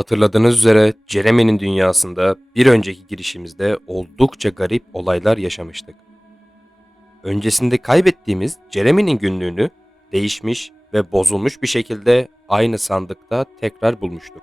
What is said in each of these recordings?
Hatırladığınız üzere Jeremy'nin dünyasında bir önceki girişimizde oldukça garip olaylar yaşamıştık. Öncesinde kaybettiğimiz Jeremy'nin günlüğünü değişmiş ve bozulmuş bir şekilde aynı sandıkta tekrar bulmuştuk.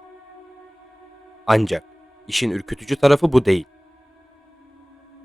Ancak işin ürkütücü tarafı bu değil.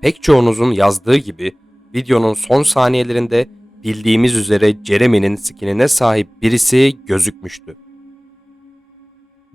Pek çoğunuzun yazdığı gibi videonun son saniyelerinde bildiğimiz üzere Jeremy'nin skinine sahip birisi gözükmüştü.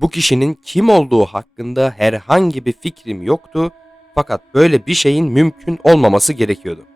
Bu kişinin kim olduğu hakkında herhangi bir fikrim yoktu fakat böyle bir şeyin mümkün olmaması gerekiyordu.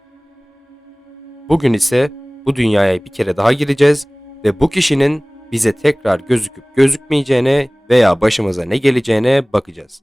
Bugün ise bu dünyaya bir kere daha gireceğiz ve bu kişinin bize tekrar gözüküp gözükmeyeceğine veya başımıza ne geleceğine bakacağız.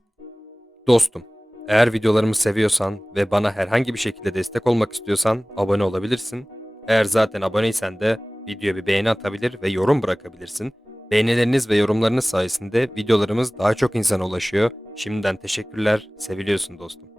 Dostum, eğer videolarımı seviyorsan ve bana herhangi bir şekilde destek olmak istiyorsan abone olabilirsin. Eğer zaten aboneysen de videoya bir beğeni atabilir ve yorum bırakabilirsin. Beğenileriniz ve yorumlarınız sayesinde videolarımız daha çok insana ulaşıyor. Şimdiden teşekkürler, seviliyorsun dostum.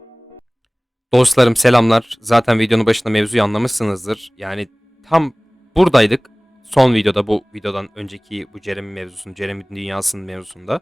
Dostlarım selamlar. Zaten videonun başında mevzuyu anlamışsınızdır. Yani tam buradaydık. Son videoda bu videodan önceki bu Jeremy mevzusunun, Jeremy dünyasının mevzusunda.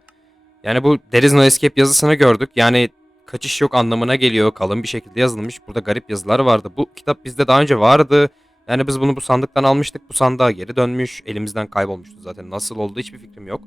Yani bu There is no escape yazısını gördük. Yani kaçış yok anlamına geliyor. Kalın bir şekilde yazılmış. Burada garip yazılar vardı. Bu kitap bizde daha önce vardı. Yani biz bunu bu sandıktan almıştık. Bu sandığa geri dönmüş. Elimizden kaybolmuştu zaten. Nasıl oldu hiçbir fikrim yok.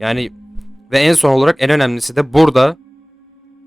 Yani ve en son olarak en önemlisi de burada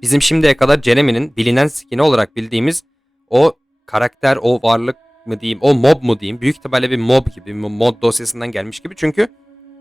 bizim şimdiye kadar Jeremy'nin bilinen skini olarak bildiğimiz o karakter, o varlık mı diyeyim, o mob mu diyeyim. Büyük ihtimalle bir mob gibi, mod dosyasından gelmiş gibi. Çünkü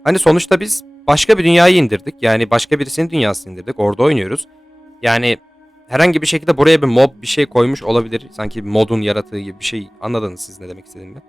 hani sonuçta biz başka bir dünyayı indirdik. Yani başka birisinin dünyasını indirdik. Orada oynuyoruz. Yani herhangi bir şekilde buraya bir mob bir şey koymuş olabilir. Sanki modun yaratığı gibi bir şey. Anladınız siz ne demek istediğimi.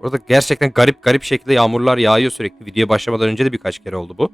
Orada gerçekten garip garip şekilde yağmurlar yağıyor sürekli. Videoya başlamadan önce de birkaç kere oldu bu.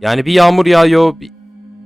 Yani bir yağmur yağıyor, bir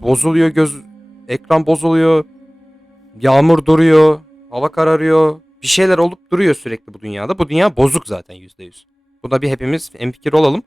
bozuluyor göz, ekran bozuluyor, yağmur duruyor, hava kararıyor. Bir şeyler olup duruyor sürekli bu dünyada. Bu dünya bozuk zaten %100. Buna bir hepimiz fikir olalım.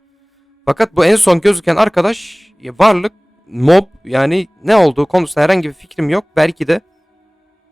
Fakat bu en son gözüken arkadaş ya varlık mob yani ne olduğu konusunda herhangi bir fikrim yok. Belki de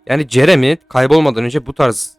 yani Jeremy kaybolmadan önce bu tarz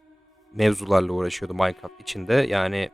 mevzularla uğraşıyordu Minecraft içinde. Yani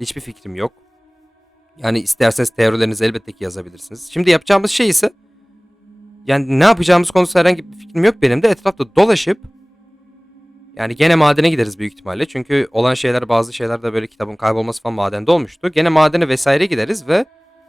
hiçbir fikrim yok. Yani isterseniz teorilerinizi elbette ki yazabilirsiniz. Şimdi yapacağımız şey ise yani ne yapacağımız konusunda herhangi bir fikrim yok benim de etrafta dolaşıp yani gene madene gideriz büyük ihtimalle. Çünkü olan şeyler bazı şeyler de böyle kitabın kaybolması falan madende olmuştu. Gene madene vesaire gideriz ve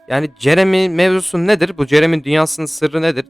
yani Jeremy mevzusu nedir? Bu Jeremy'nin dünyasının sırrı nedir?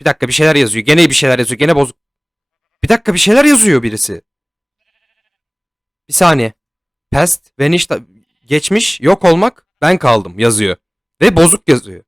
Bir dakika bir şeyler yazıyor. Gene bir şeyler yazıyor. Gene bozuk. Bir dakika bir şeyler yazıyor birisi. Bir saniye. Past, vanished, geçmiş, yok olmak, ben kaldım yazıyor. Ve bozuk yazıyor.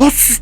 Sus!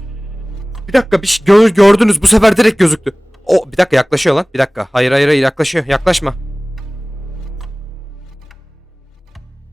bir dakika bir şey gör- gördünüz bu sefer direkt gözüktü. O bir dakika yaklaşıyor lan. Bir dakika. Hayır hayır hayır yaklaşıyor. Yaklaşma.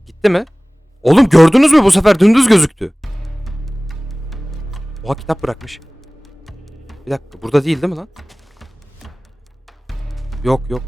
Gitti mi? Oğlum gördünüz mü bu sefer dümdüz gözüktü. Oha kitap bırakmış. Bir dakika burada değil değil mi lan? Yok yok.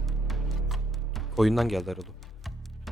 Koyundan geldi herhalde.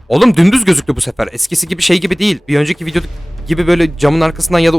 Oğlum dümdüz gözüktü bu sefer. Eskisi gibi şey gibi değil. Bir önceki videoda gibi böyle camın arkasından ya da...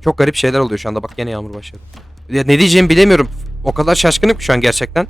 Çok garip şeyler oluyor şu anda. Bak gene yağmur başladı. Ya ne diyeceğimi bilemiyorum. O kadar şaşkınım ki şu an gerçekten.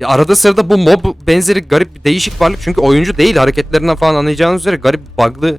Ya arada sırada bu mob benzeri garip bir değişik varlık çünkü oyuncu değil hareketlerinden falan anlayacağınız üzere garip bug'lı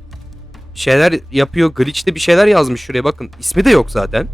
şeyler yapıyor. Glitch'li bir şeyler yazmış şuraya bakın. İsmi de yok zaten.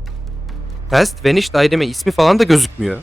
Past Vanished Ideme ismi falan da gözükmüyor.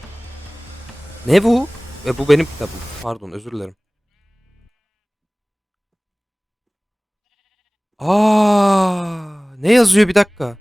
Ne bu? Ve bu benim kitabım. Pardon özür dilerim. Aa, ne yazıyor bir dakika.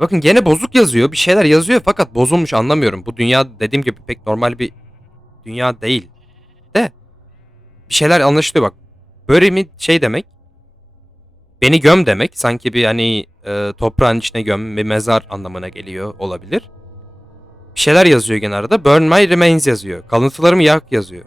Bakın gene bozuk yazıyor. Bir şeyler yazıyor fakat bozulmuş anlamıyorum. Bu dünya dediğim gibi pek normal bir dünya değil. De bir şeyler anlaşılıyor bak. Böyle mi şey demek? Beni göm demek. Sanki bir hani e, toprağın içine göm bir mezar anlamına geliyor olabilir. Bir şeyler yazıyor gene arada. Burn my remains yazıyor. Kalıntılarımı yak yazıyor.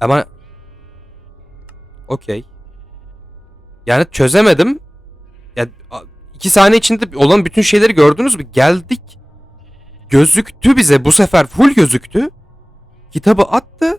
Ama okey. Yani çözemedim. Ya iki saniye içinde olan bütün şeyleri gördünüz mü? Geldik. Gözüktü bize bu sefer full gözüktü. Kitabı attı.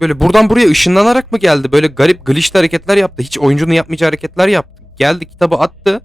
Böyle buradan buraya ışınlanarak mı geldi? Böyle garip glitchli hareketler yaptı. Hiç oyuncunun yapmayacağı hareketler yaptı. Geldi kitabı attı.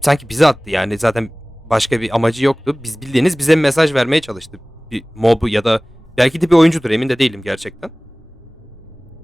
Sanki bize attı yani zaten başka bir amacı yoktu. Biz bildiğiniz bize mesaj vermeye çalıştı. Bir mobu ya da belki de bir oyuncudur emin de değilim gerçekten.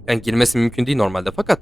Yani girmesi mümkün değil normalde fakat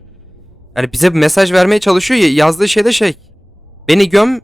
yani bize bir mesaj vermeye çalışıyor ya yazdığı şey de şey. Beni göm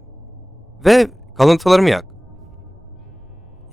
ve kalıntılarımı yak.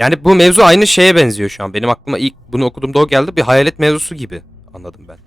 Yani bu mevzu aynı şeye benziyor şu an. Benim aklıma ilk bunu okuduğumda o geldi. Bir hayalet mevzusu gibi anladım ben.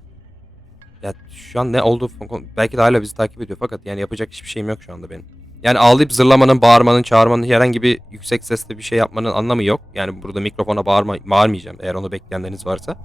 Ya şu an ne oldu belki de hala bizi takip ediyor fakat yani yapacak hiçbir şeyim yok şu anda benim. Yani ağlayıp zırlamanın, bağırmanın, çağırmanın herhangi bir yüksek sesle bir şey yapmanın anlamı yok. Yani burada mikrofona bağırma, bağırmayacağım eğer onu bekleyenleriniz varsa.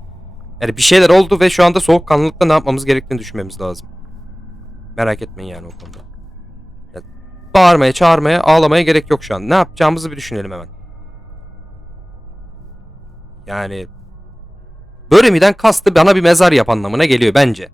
Yani bir şeyler oldu ve şu anda soğukkanlılıkla ne yapmamız gerektiğini düşünmemiz lazım. Merak etmeyin yani o konuda. Ya, bağırmaya, çağırmaya, ağlamaya gerek yok şu an. Ne yapacağımızı bir düşünelim hemen. Yani Böremi'den kastı bana bir mezar yap anlamına geliyor bence.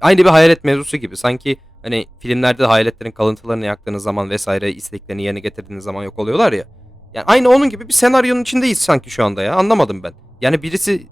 Aynı bir hayalet mevzusu gibi. Sanki hani filmlerde de hayaletlerin kalıntılarını yaktığınız zaman vesaire isteklerini yerine getirdiğiniz zaman yok oluyorlar ya. Yani aynı onun gibi bir senaryonun içindeyiz sanki şu anda ya. Anlamadım ben. Yani birisi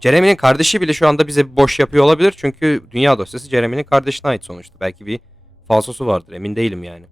Jeremy'nin kardeşi bile şu anda bize boş yapıyor olabilir. Çünkü dünya dosyası Jeremy'nin kardeşine ait sonuçta. Belki bir falsosu vardır. Emin değilim yani.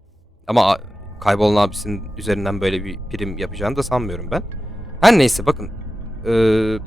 Ama kaybolan abisinin üzerinden böyle bir prim yapacağını da sanmıyorum ben. Her neyse bakın. Ee,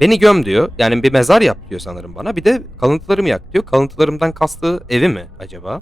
beni göm diyor. Yani bir mezar yap diyor sanırım bana. Bir de kalıntılarımı yak diyor. Kalıntılarımdan kastığı evi mi acaba?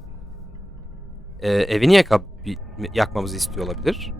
Ee, evi niye kap- bir- yakmamızı istiyor olabilir?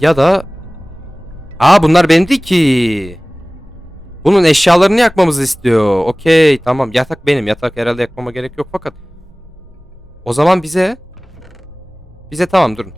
Ya da Aa bunlar benim ki. Bunun eşyalarını yakmamızı istiyor. Okey tamam yatak benim. Yatak herhalde yakmama gerek yok fakat o zaman bize bize tamam durun.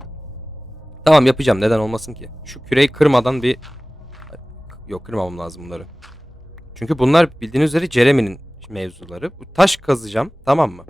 Tamam yapacağım neden olmasın ki. Şu küreyi kırmadan bir yok kırmamam lazım bunları. Çünkü bunlar bildiğiniz üzere Jeremy'nin mevzuları. Taş kazacağım tamam mı?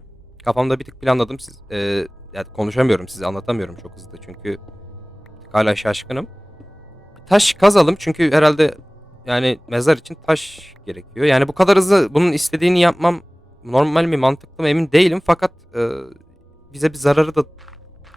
Kafamda bir tık planladım siz. Ee, yani konuşamıyorum size anlatamıyorum çok hızlı çünkü hala şaşkınım. Taş kazalım çünkü herhalde yani mezar için taş gerekiyor. Yani bu kadar hızlı bunun istediğini yapmam normal mi mantıklı mı emin değilim fakat e, bize bir zararı da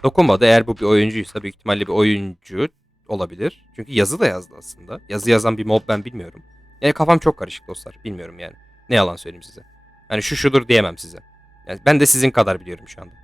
dokunmadı. Eğer bu bir oyuncuysa büyük ihtimalle bir oyuncu olabilir. Çünkü yazı da yazdı aslında. Yazı yazan bir mob ben bilmiyorum. Yani kafam çok karışık dostlar. Bilmiyorum yani. Ne yalan söyleyeyim size. Yani şu şudur diyemem size. Yani ben de sizin kadar biliyorum şu anda.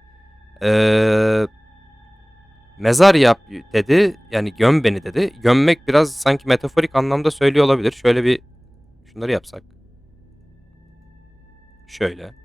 Eee mezar yap dedi. Yani göm beni dedi. Gömmek biraz sanki metaforik anlamda söylüyor olabilir. Şöyle bir şunları yapsak. Şöyle.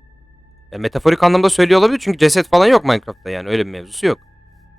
Yani metaforik anlamda söylüyor olabilir çünkü ceset falan yok Minecraft'ta yani öyle bir mevzusu yok.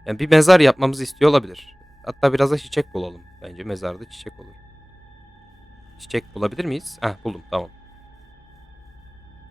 Yani bir mezar yapmamızı istiyor olabilir. Hatta biraz da çiçek bulalım. Bence mezarda çiçek olur. Çiçek bulabilir miyiz? Heh buldum tamam.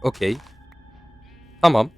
Okey. Tamam.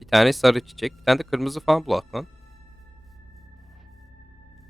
Bir tane sarı çiçek. Bir tane de kırmızı falan bulak lan.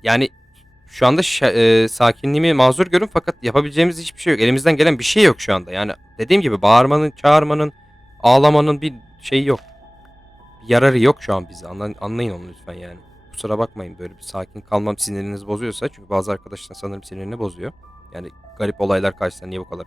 Yani şu anda e, sakinliğimi mazur görün fakat yapabileceğimiz hiçbir şey yok. Elimizden gelen bir şey yok şu anda. Yani dediğim gibi bağırmanın, çağırmanın, ağlamanın bir şeyi yok. Bir yararı yok şu an bize. Anla- anlayın onu lütfen yani. Kusura bakmayın böyle bir sakin kalmam sinirinizi bozuyorsa. Çünkü bazı arkadaşlar sanırım sinirini bozuyor. Yani garip olaylar karşısında niye bu kadar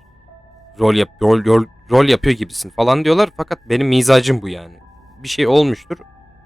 rol yap rol, rol, rol yapıyor gibisin falan diyorlar. Fakat benim mizacım bu yani. Bir şey olmuştur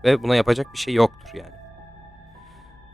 ve buna yapacak bir şey yoktur yani.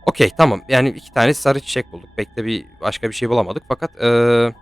Okey tamam. Yani iki tane sarı çiçek bulduk. Bekle bir başka bir şey bulamadık. Fakat eee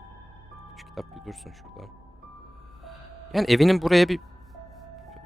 şu kitap bir dursun şurada. Yani evinin buraya bir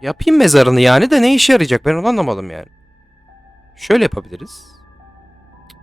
yapayım mezarını yani de ne işe yarayacak ben onu anlamadım yani. Şöyle yapabiliriz.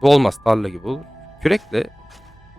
Bu olmaz tarla gibi olur. Kürekle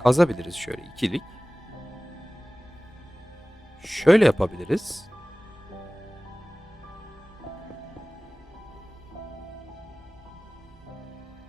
kazabiliriz şöyle ikilik. Şöyle yapabiliriz.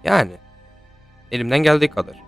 Yani elimden geldiği kadar.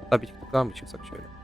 Hatta bir tık daha mı çıksak şöyle.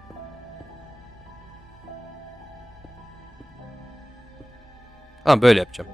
Tamam böyle yapacağım.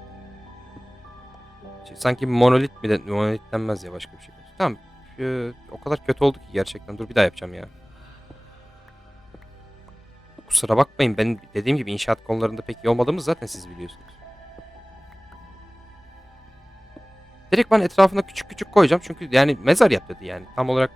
Şey, sanki monolit mi de monolit denmez ya başka bir şey. Tamam. Şu, o kadar kötü oldu ki gerçekten. Dur bir daha yapacağım ya. Kusura bakmayın ben dediğim gibi inşaat konularında pek iyi olmadığımız zaten siz biliyorsunuz. Direkt ben etrafına küçük küçük koyacağım çünkü yani mezar yap dedi yani. Tam olarak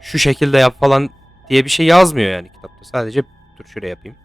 şu şekilde yap falan diye bir şey yazmıyor yani kitapta. Sadece dur şuraya yapayım.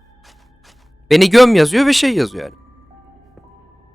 Beni göm yazıyor ve şey yazıyor yani.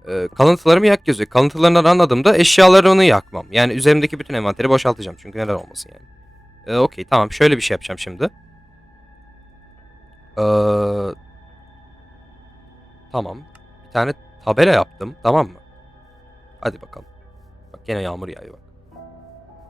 Ee, kalıntılarımı yak yazıyor. Kalıntılarından anladığımda eşyalarını yakmam. Yani üzerimdeki bütün envanteri boşaltacağım. Çünkü neden olmasın yani. Ee, Okey tamam şöyle bir şey yapacağım şimdi. Ee, tamam. Bir tane tabela yaptım. Tamam mı? Hadi bakalım. Bak gene yağmur yağıyor bak.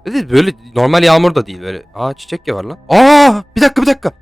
Dedi böyle normal yağmur da değil böyle. Aa çiçek ya var lan. Aa bir dakika bir dakika.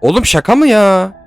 Oğlum şaka mı ya?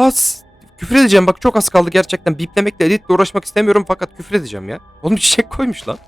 Has küfür edeceğim bak çok az kaldı gerçekten. Biplemekle editle uğraşmak istemiyorum fakat küfür edeceğim ya. Oğlum çiçek koymuş lan.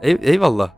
Ey, eyvallah.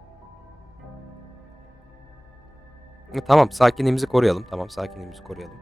E, Tamam sakinliğimizi koruyalım. Tamam sakinliğimizi koruyalım.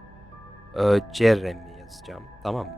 Ee, Jeremy yazacağım. Tamam mı?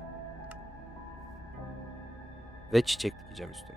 Ve çiçek dikeceğim üstüne.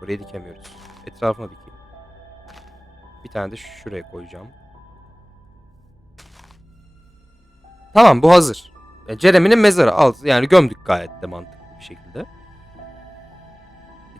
Buraya dikemiyoruz. Etrafına dikeyim. Bir tane de şuraya koyacağım. Tamam bu hazır. E, Jeremy'nin mezarı al. Yani gömdük gayet de mantıklı bir şekilde.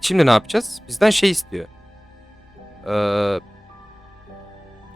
Şimdi ne yapacağız? Bizden şey istiyor. Ee,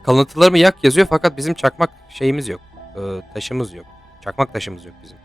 kalıntılarımı yak yazıyor fakat bizim çakmak şeyimiz yok. Ee, taşımız yok. Çakmak taşımız yok bizim.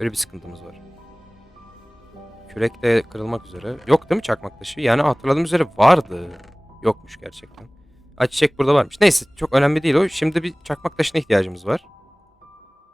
Öyle bir sıkıntımız var. Kürek de kırılmak üzere. Yok değil mi çakmak taşı? Yani hatırladığım üzere vardı. Yokmuş gerçekten. Ay çiçek burada varmış. Neyse çok önemli değil o. Şimdi bir çakmak taşına ihtiyacımız var.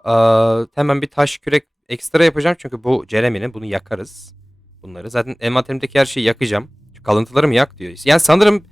Aa, hemen bir taş kürek ekstra yapacağım çünkü bu Jeremy'nin bunu yakarız. Bunları zaten envanterimdeki her şeyi yakacağım. Şu kalıntılarımı yak diyor. Yani sanırım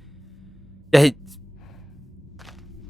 ya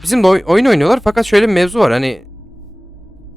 bizim de oy- oyun oynuyorlar fakat şöyle bir mevzu var hani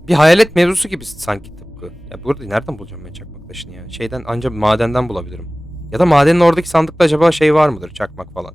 bir hayalet mevzusu gibi sanki tıpkı. Ya burada nereden bulacağım ben çakmak taşını ya? Şeyden ancak madenden bulabilirim. Ya da madenin oradaki sandıkta acaba şey var mıdır çakmak falan?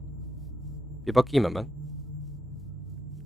Bir bakayım hemen.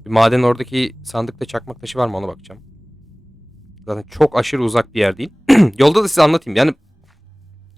Bir madenin oradaki sandıkta çakmak taşı var mı ona bakacağım. Zaten çok aşırı uzak bir yer değil. Yolda da size anlatayım. Yani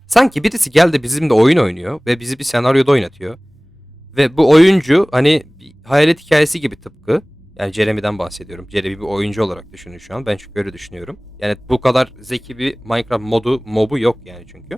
sanki birisi geldi bizimle oyun oynuyor ve bizi bir senaryoda oynatıyor. Ve bu oyuncu hani hayalet hikayesi gibi tıpkı. Yani Jeremy'den bahsediyorum. Jeremy bir oyuncu olarak düşünün şu an. Ben çünkü öyle düşünüyorum. Yani bu kadar zeki bir Minecraft modu, mobu yok yani çünkü.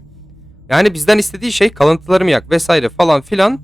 Yani bizden istediği şey kalıntılarımı yak vesaire falan filan.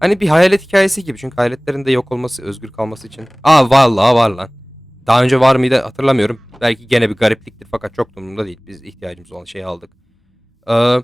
Hani bir hayalet hikayesi gibi. Çünkü hayaletlerin de yok olması, özgür kalması için. Aa vallahi var lan. Daha önce var mıydı hatırlamıyorum. Belki gene bir garipliktir fakat çok da umurumda değil. Biz ihtiyacımız olan şeyi aldık. Ee,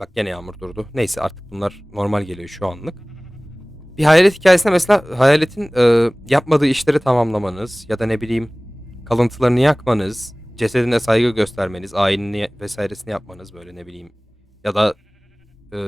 bak gene yağmur durdu. Neyse artık bunlar normal geliyor şu anlık. Bir hayalet hikayesinde mesela hayaletin e, yapmadığı işleri tamamlamanız ya da ne bileyim kalıntılarını yakmanız, cesedine saygı göstermeniz, ayinini vesairesini yapmanız böyle ne bileyim ya da e,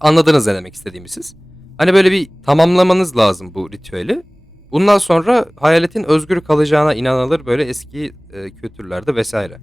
anladınız ne demek istediğimi siz. Hani böyle bir tamamlamanız lazım bu ritüeli. Bundan sonra hayaletin özgür kalacağına inanılır böyle eski e, kültürlerde vesaire.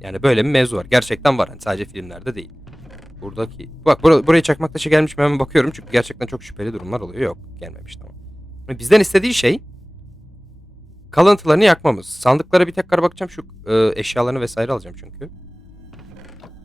Yani böyle bir mevzu var. Gerçekten var. Hani sadece filmlerde değil. Buradaki... Bak bura, buraya çakmak taşı gelmiş mi hemen bakıyorum. Çünkü gerçekten çok şüpheli durumlar oluyor. Yok gelmemiş tamam. Ve Bizden istediği şey kalıntılarını yakmamız. Sandıklara bir tekrar bakacağım. Şu e, eşyalarını vesaire alacağım çünkü.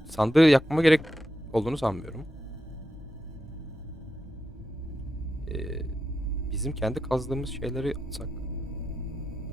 Sandığı yakmama gerek olduğunu sanmıyorum. Ee, bizim kendi kazdığımız şeyleri atsak.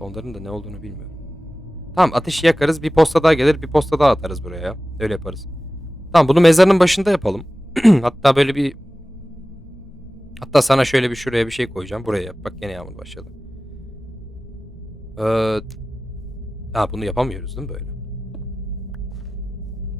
Onların da ne olduğunu bilmiyorum. Tamam ateşi yakarız. Bir posta daha gelir. Bir posta daha atarız buraya. Öyle yaparız. Tamam bunu mezarının başında yapalım. Hatta böyle bir Hatta sana şöyle bir şuraya bir şey koyacağım. Buraya yap. Bak gene yağmur başladı. Ee, ha bunu yapamıyoruz değil mi böyle?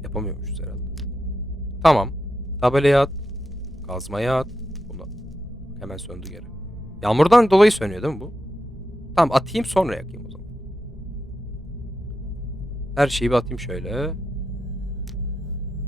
Yapamıyormuşuz herhalde. Tamam. Tabelaya at. Kazmaya at. Bunu hemen söndü geri. Yağmurdan dolayı sönüyor değil mi bu? Tamam atayım sonra yakayım o zaman. Her şeyi bir atayım şöyle.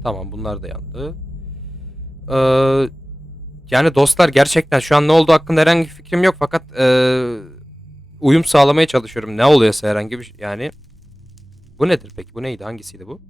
Tamam bunlar da yandı. Ee, yani dostlar gerçekten şu an ne olduğu hakkında herhangi bir fikrim yok fakat ee, uyum sağlamaya çalışıyorum. Ne oluyorsa herhangi bir şey- yani bu nedir peki? Bu neydi? Hangisiydi bu?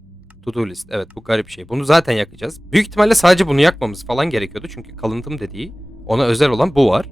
To do list. Evet bu garip şey. Bunu zaten yakacağız. Büyük ihtimalle sadece bunu yakmamız falan gerekiyordu. Çünkü kalıntım dediği ona özel olan bu var.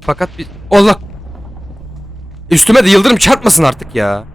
Fakat bir... Allah! Üstüme de yıldırım çarpmasın artık ya.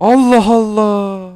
Allah Allah.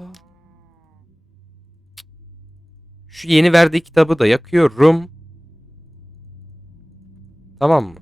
Şu yeni verdiği kitabı da yakıyorum. Tamam mı?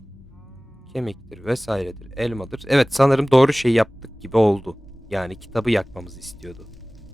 Kemiktir vesairedir, elmadır. Evet sanırım doğru şey yaptık gibi oldu. Yani kitabı yakmamızı istiyordu.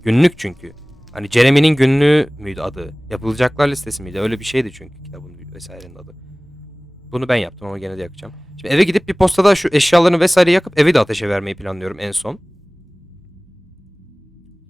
Günlük çünkü. Hani Jeremy'nin günlüğü müydü adı? Yapılacaklar listesi miydi? Öyle bir şeydi çünkü kitabın vesairenin adı. Bunu ben yaptım ama gene de yakacağım. Şimdi eve gidip bir postada şu eşyalarını vesaire yakıp evi de ateşe vermeyi planlıyorum en son.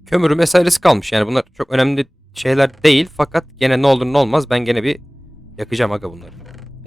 Kömürü vesairesi kalmış. Yani bunlar çok önemli şeyler değil fakat gene ne olur ne olmaz ben gene bir Yakacağım aga bunları.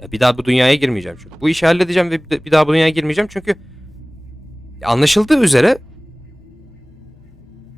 Ya bir daha bu dünyaya girmeyeceğim çünkü. Bu işi halledeceğim ve bir daha bu dünyaya girmeyeceğim çünkü anlaşıldığı üzere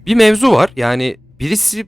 bir mevzu var. Yani birisi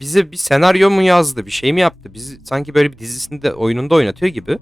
bize bir senaryo mu yazdı, bir şey mi yaptı? Bizi sanki böyle bir dizisinde, oyununda oynatıyor gibi.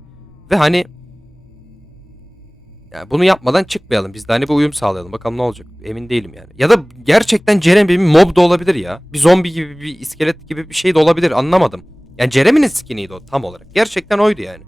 Ve hani yani bunu yapmadan çıkmayalım. Biz de hani bir uyum sağlayalım. Bakalım ne olacak. Emin değilim yani. Ya da gerçekten Jeremy bir mob da olabilir ya. Bir zombi gibi, bir iskelet gibi bir şey de olabilir. Anlamadım. Yani Jeremy'nin skiniydi o tam olarak. Gerçekten oydu yani.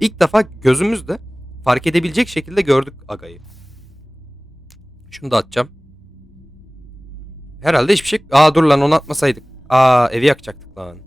İlk defa gözümüzle fark edebilecek şekilde gördük Aga'yı. Şunu da atacağım. Herhalde hiçbir şey... Aa dur lan onu atmasaydık. Aa evi yakacaktık lan.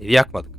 Evi yakmadık.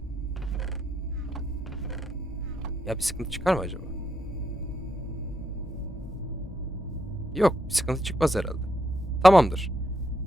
Ya bir sıkıntı çıkar mı acaba? Yok bir sıkıntı çıkmaz herhalde. Tamamdır.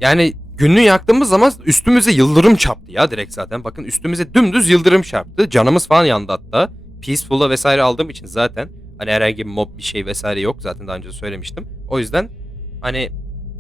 Yani günlüğü yaktığımız zaman üstümüze yıldırım çarptı ya direkt zaten. Bakın üstümüze dümdüz yıldırım çarptı. Canımız falan yandı hatta. Peaceful'a vesaire aldığım için zaten hani herhangi bir mob bir şey vesaire yok zaten daha önce söylemiştim. O yüzden hani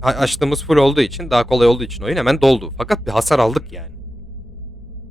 açtığımız full olduğu için daha kolay olduğu için oyun hemen doldu. Fakat bir hasar aldık yani.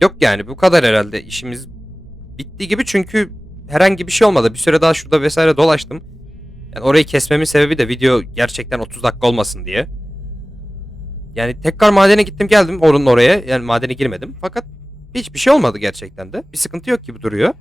Yok yani bu kadar herhalde işimiz bitti gibi çünkü herhangi bir şey olmadı. Bir süre daha şurada vesaire dolaştım. Yani orayı kesmemin sebebi de video gerçekten 30 dakika olmasın diye. Yani tekrar madene gittim geldim orun oraya. Yani madene girmedim. Fakat hiçbir şey olmadı gerçekten de. Bir sıkıntı yok gibi duruyor.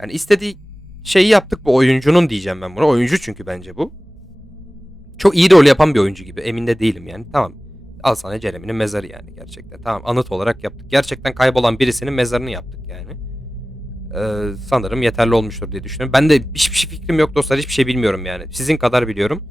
Yani istediği şeyi yaptık bu oyuncunun diyeceğim ben buna. Oyuncu çünkü bence bu. Çok iyi rol yapan bir oyuncu gibi. Emin de değilim yani. Tamam. Al sana Jeremy'nin mezarı yani gerçekten. Tamam anıt olarak yaptık. Gerçekten kaybolan birisinin mezarını yaptık yani. Ee, sanırım yeterli olmuştur diye düşünüyorum. Ben de hiçbir şey fikrim yok dostlar. Hiçbir şey bilmiyorum yani. Sizin kadar biliyorum.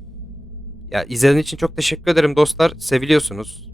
Ya izlediğiniz için çok teşekkür ederim dostlar. Seviliyorsunuz.